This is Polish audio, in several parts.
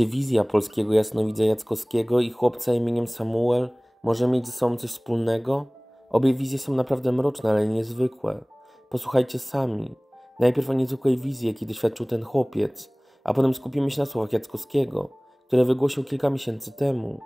Czy wizja polskiego jasnowidza Jackowskiego i chłopca imieniem Samuel może mieć ze sobą coś wspólnego? Obie wizje są naprawdę mroczne, ale niezwykłe. Posłuchajcie sami. Najpierw o niezwykłej wizji, jakiej doświadczył ten chłopiec, a potem skupimy się na słowach Jackowskiego, które wygłosił kilka miesięcy temu.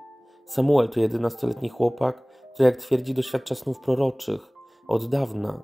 Samuel to jedenastoletni chłopak, który jak twierdzi doświadcza snów proroczych od dawna.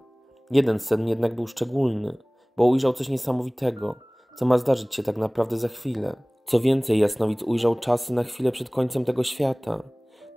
Jeden sen jednak był szczególny, bo ujrzał coś niesamowitego, co ma zdarzyć się tak naprawdę za chwilę. Co więcej, jasnowic ujrzał czasy na chwilę przed końcem tego świata.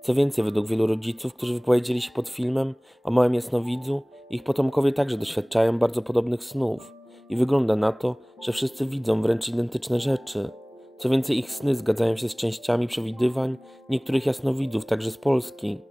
Co więcej, według wielu rodziców, którzy wypowiedzieli się pod filmem o małym jasnowidzu, ich potomkowie także doświadczają bardzo podobnych snów. I wygląda na to, że wszyscy widzą wręcz identyczne rzeczy. Co więcej, ich sny zgadzają się z częściami przewidywań niektórych jasnowidzów, także z Polski.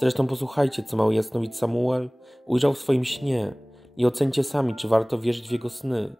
Zresztą posłuchajcie, co mały jasnowidz Samuel ujrzał w swoim śnie i ocencie sami, czy warto wierzyć w jego sny.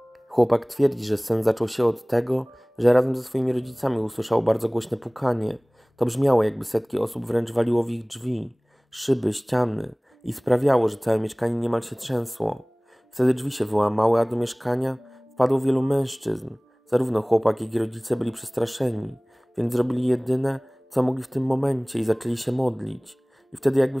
Chłopak twierdzi, że sen zaczął się od tego, że razem ze swoimi rodzicami usłyszał bardzo głośne pukanie. To brzmiało, jakby setki osób wręcz waliło w ich drzwi, szyby, ściany i sprawiało, że całe mieszkanie niemal się trzęsło. Wtedy drzwi się wyłamały, a do mieszkania wpadło wielu mężczyzn. Zarówno chłopak, jak i rodzice byli przestraszeni, więc zrobili jedyne, co mogli w tym momencie i zaczęli się modlić. I wtedy jakby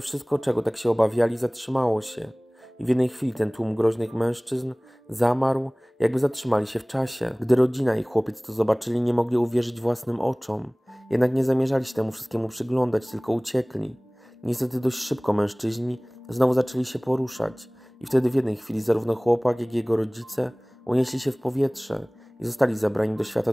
wszystko, czego tak się obawiali, zatrzymało się. I w jednej chwili ten tłum groźnych mężczyzn zamarł, jakby zatrzymali się w czasie. Gdy rodzina i chłopiec to zobaczyli, nie mogli uwierzyć własnym oczom. Jednak nie zamierzali się temu wszystkiemu przyglądać, tylko uciekli. Niestety dość szybko mężczyźni znowu zaczęli się poruszać. I wtedy w jednej chwili zarówno chłopak, jak i jego rodzice unieśli się w powietrze i zostali zabrani do świata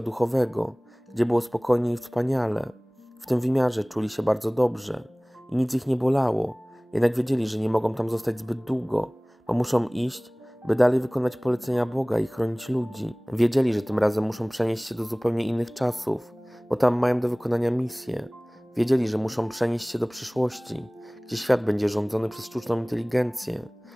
duchowego, gdzie było spokojnie i wspaniale. W tym wymiarze czuli się bardzo dobrze i nic ich nie bolało, jednak wiedzieli, że nie mogą tam zostać zbyt długo, bo muszą iść, by dalej wykonać polecenia Boga i chronić ludzi. Wiedzieli, że tym razem muszą przenieść się do zupełnie innych czasów, bo tam mają do wykonania misję. Wiedzieli, że muszą przenieść się do przyszłości, gdzie świat będzie rządzony przez sztuczną inteligencję,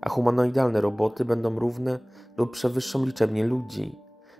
a humanoidalne roboty będą równe lub przewyższą liczebnie ludzi.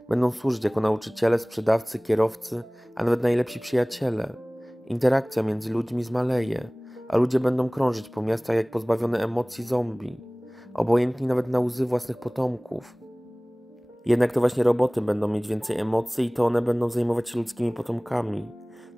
Będą służyć jako nauczyciele, sprzedawcy, kierowcy, a nawet najlepsi przyjaciele. Interakcja między ludźmi zmaleje, a ludzie będą krążyć po miastach jak pozbawione emocji zombie, obojętni nawet na łzy własnych potomków. Jednak to właśnie roboty będą mieć więcej emocji i to one będą zajmować się ludzkimi potomkami.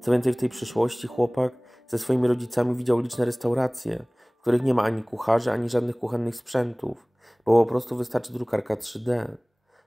Co więcej, w tej przyszłości chłopak ze swoimi rodzicami widział liczne restauracje, w których nie ma ani kucharzy, ani żadnych kuchennych sprzętów, bo po prostu wystarczy drukarka 3D.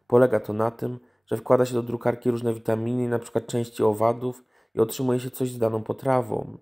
Polega to na tym, że wkłada się do drukarki różne witaminy, np. części owadów i otrzymuje się coś z daną potrawą.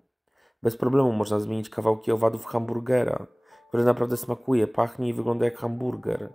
Bez problemu można zmienić kawałki owadów hamburgera, który naprawdę smakuje, pachnie i wygląda jak hamburger.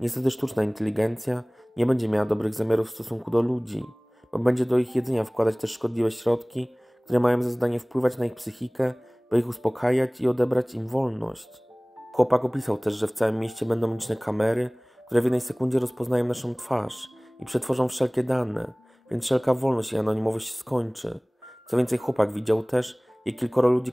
Niestety sztuczna inteligencja nie będzie miała dobrych zamiarów w stosunku do ludzi, bo będzie do ich jedzenia wkładać też szkodliwe środki, które mają za zadanie wpływać na ich psychikę, by ich uspokajać i odebrać im wolność. Chłopak opisał też, że w całym mieście będą liczne kamery, które w jednej sekundzie rozpoznają naszą twarz i przetworzą wszelkie dane, więc wszelka wolność i anonimowość się skończy. Co więcej, chłopak widział też, jak kilkoro ludzi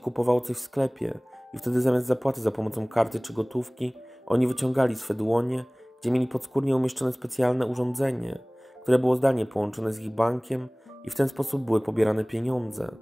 kupowało coś w sklepie i wtedy zamiast zapłaty za pomocą karty czy gotówki, oni wyciągali swe dłonie, gdzie mieli podskórnie umieszczone specjalne urządzenie, które było zdalnie połączone z ich bankiem i w ten sposób były pobierane pieniądze.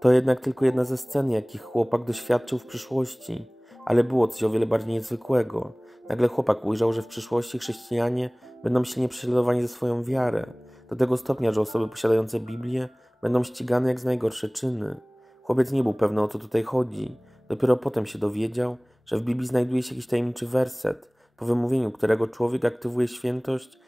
To jednak tylko jedna ze scen, jakich chłopak doświadczył w przyszłości, ale było coś o wiele bardziej niezwykłego. Nagle chłopak ujrzał, że w przyszłości chrześcijanie będą silnie prześladowani za swoją wiarę, do tego stopnia, że osoby posiadające Biblię będą ścigane jak z najgorsze czyny. Chłopiec nie był pewny o co tutaj chodzi. Dopiero potem się dowiedział, że w Biblii znajduje się jakiś tajemniczy werset, po wymówieniu którego człowiek aktywuje świętość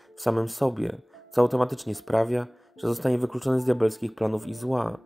w samym sobie, co automatycznie sprawia, że zostanie wykluczony z diabelskich planów i zła.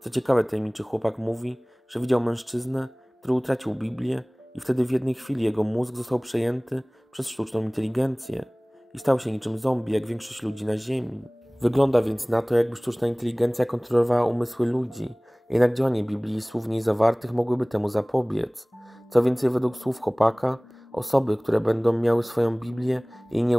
Co ciekawe, tajemniczy chłopak mówi, że widział mężczyznę, który utracił Biblię i wtedy w jednej chwili jego mózg został przejęty przez sztuczną inteligencję i stał się niczym zombie, jak większość ludzi na Ziemi. Wygląda więc na to, jakby sztuczna inteligencja kontrolowała umysły ludzi, jednak działanie Biblii i słów w niej zawartych mogłyby temu zapobiec. Co więcej, według słów chłopaka, osoby, które będą miały swoją Biblię i nie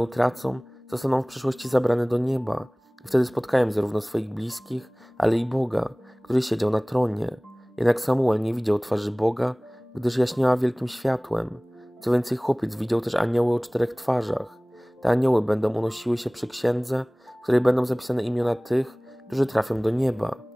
utracą, zostaną w przyszłości zabrane do nieba wtedy spotkają zarówno swoich bliskich, ale i Boga, który siedział na tronie. Jednak Samuel nie widział twarzy Boga, gdyż jaśniała wielkim światłem. Co więcej, chłopiec widział też anioły o czterech twarzach. Te anioły będą unosiły się przy księdze, w której będą zapisane imiona tych, którzy trafią do nieba.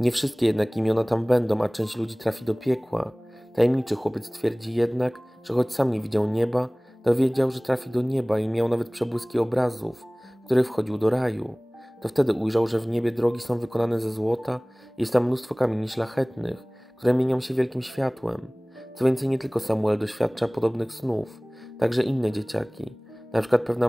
Nie wszystkie jednak imiona tam będą, a część ludzi trafi do piekła. Tajemniczy chłopiec twierdzi jednak, że choć sam nie widział nieba, dowiedział, że trafi do nieba i miał nawet przebłyski obrazów, w których wchodził do raju. To wtedy ujrzał, że w niebie drogi są wykonane ze złota i jest tam mnóstwo kamieni szlachetnych, które mienią się wielkim światłem. Co więcej, nie tylko Samuel doświadcza podobnych snów, także inne dzieciaki. Na przykład pewna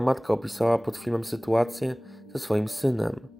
matka opisała pod filmem sytuację ze swoim synem.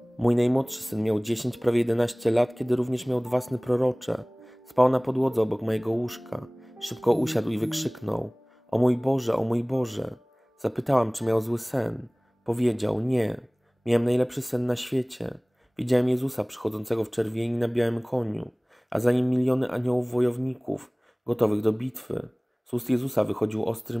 Mój najmłodszy syn miał 10, prawie 11 lat, kiedy również miał dwa sny prorocze. Spał na podłodze obok mojego łóżka. Szybko usiadł i wykrzyknął: O mój Boże, o mój Boże! Zapytałam, czy miał zły sen. Powiedział: Nie, miałem najlepszy sen na świecie. Widziałem Jezusa przychodzącego w czerwieni na białym koniu, a za nim miliony aniołów wojowników, gotowych do bitwy. Z ust Jezusa wychodził ostry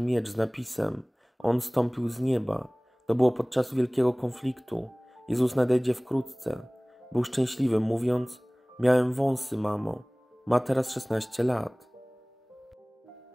miecz z napisem: On stąpił z nieba. To było podczas wielkiego konfliktu. Jezus nadejdzie wkrótce. Był szczęśliwy, mówiąc: Miałem wąsy, mamo. Ma teraz 16 lat.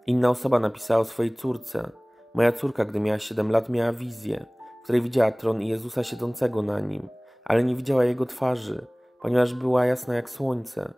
Inna osoba napisała o swojej córce: Moja córka, gdy miała 7 lat, miała wizję, w której widziała tron i Jezusa siedzącego na nim, ale nie widziała jego twarzy, ponieważ była jasna jak słońce.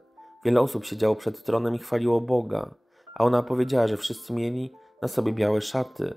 Wiele osób siedziało przed tronem i chwaliło Boga, a ona powiedziała, że wszyscy mieli na sobie białe szaty.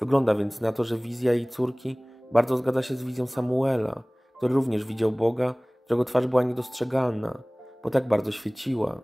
Wygląda więc na to, że wizja jej córki bardzo zgadza się z wizją Samuela, który również widział Boga, którego twarz była niedostrzegalna, bo tak bardzo świeciła.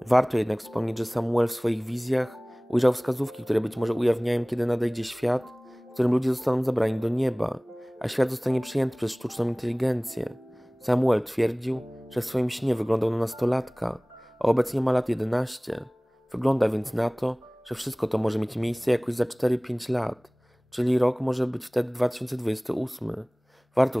Warto jednak wspomnieć, że Samuel w swoich wizjach ujrzał wskazówki, które być może ujawniają, kiedy nadejdzie świat, w którym ludzie zostaną zabrani do nieba, a świat zostanie przyjęty przez sztuczną inteligencję. Samuel twierdził, że w swoim śnie wyglądał na nastolatka, a obecnie ma lat 11. Wygląda więc na to, że wszystko to może mieć miejsce jakoś za 4-5 lat, czyli rok może być wtedy 2028. Warto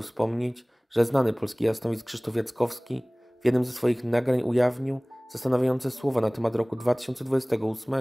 wspomnieć, że znany polski jasnowic Krzysztof Jackowski w jednym ze swoich nagrań ujawnił zastanawiające słowa na temat roku 2028.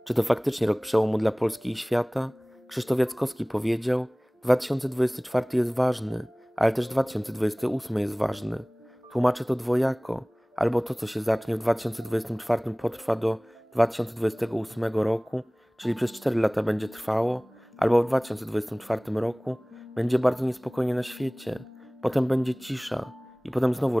Czy to faktycznie rok przełomu dla Polski i świata? Krzysztof Jackowski powiedział: 2024 jest ważny, ale też 2028 jest ważny. Tłumaczę to dwojako. Albo to, co się zacznie w 2024 potrwa do 2028 roku, czyli przez 4 lata będzie trwało, albo w 2024 roku będzie bardzo niespokojnie na świecie, potem będzie cisza i potem znowu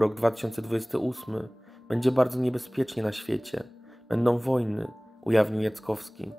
rok 2028 będzie bardzo niebezpiecznie na świecie. Będą wojny, ujawnił Jackowski.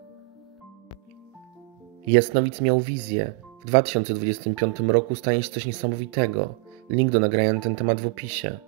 Jasnowic miał wizję. W 2025 roku stanie się coś niesamowitego. Link do nagrania na ten temat w opisie.